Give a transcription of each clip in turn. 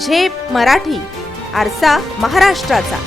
झेप मराठी आरसा महाराष्ट्राचा.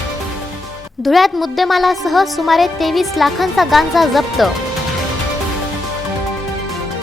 धुळ्यात मुद्देमालासह सुमारे तेवीस लाखांचा गांजा जप्त.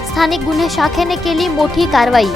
स्थानिक गुन्हे शाखेने केली मोठी कारवाई.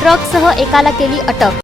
ट्रकसह एकाला केली अटक.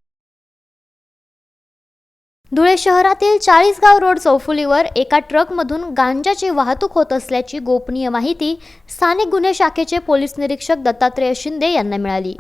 धुळे शहरातील चाळीसगाव रोड चौफुलीवर एका ट्रकमधून गांजाची वाहतूक होत असल्याची गोपनीय माहिती स्थानिक गुन्हे शाखेचे पोलीस निरीक्षक दत्तात्रेय शिंदे यांना मिळाली.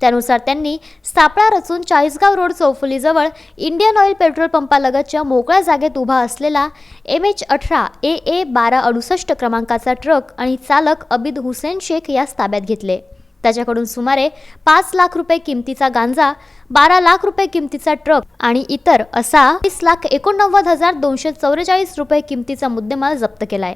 त्यानुसार त्यांनी सापळा रचून चाळीसगाव रोड चौफुलीजवळ इंडियन ऑइल पेट्रोल पंपालगतच्या मोकळ्या जागेत उभा असलेला एम एच अठरा ए ए बारा अडुसष्ट क्रमांकाचा ट्रक आणि चालक अबिद हुसेन शेख यास ताब्यात घेतले. त्याच्याकडून सुमारे पाच लाख रुपये किमतीचा गांजा बारा लाख रुपये किमतीचा ट्रक आणि इतर असा वीस लाख एकोणनव्वद हजार दोनशे चौवेचाळीस रुपये किमतीचा मुद्देमाल जप्त केलाय.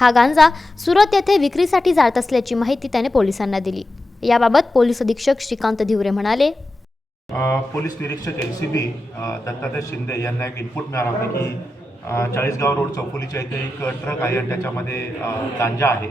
हा गांजा सुरत येथे विक्रीसाठी जात असल्याची माहिती त्याने पोलिसांना दिली. याबाबत पोलीस अधीक्षक श्रीकांत धिवरे म्हणाले. पोलीस निरीक्षक L C B Dattatray Shinde यांना एक इनपुट मिळाला होता की चाळीसगाव रोड चौफुलीच्या इथे एक ट्रक आहे आणि त्याच्यामध्ये गांजा आहे.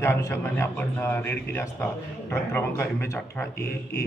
त्या अनुषंगाने आपण रेड केली असता ट्रक क्रमांक एम एच अठरा A A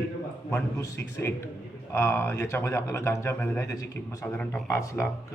one two six eight याच्यामध्ये आपल्याला गांजा मिळाला आहे त्याची किंमत साधारणतः पाच लाख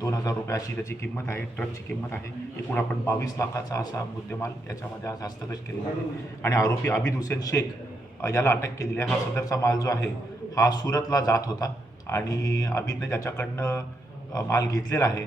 दोन हजार रुपये अशी त्याची किंमत आहे ट्रकची किंमत आहे. एकूण आपण बावीस लाखाचा असा मुद्देमाल याच्यामध्ये आज हस्तगत केलेला आहे. आणि आरोपी अबिद हुसेन शेख याला अटक केलेली आहे. हा सदरचा माल जो आहे हा सुरतला जात होता. आणि अभितने ज्याच्याकडनं माल घेतलेला आहे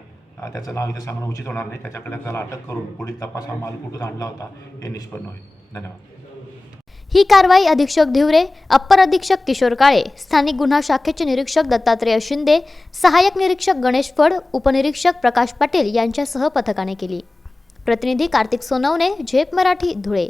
त्याचं नाव इथं सांगणं उचित होणार नाही. त्याच्याकडे त्याला अटक करून पुढील तपास हा माल कुठून आणला होता हे निष्पन्न होईल. धन्यवाद. ही कारवाई अधीक्षक धिवरे अप्पर अधीक्षक किशोर काळे स्थानिक गुन्हा शाखेचे निरीक्षक दत्तात्रेय शिंदे सहाय्यक निरीक्षक गणेश फड उपनिरीक्षक प्रकाश पाटील यांच्यासह पथकाने केली. प्रतिनिधी कार्तिक सोनवणे झेप मराठी धुळे.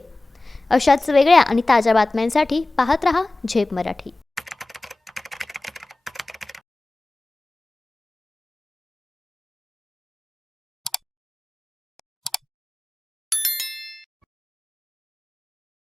अशाच वेगळ्या आणि ताज्या बातम्यांसाठी पाहत रहा झेप मराठी.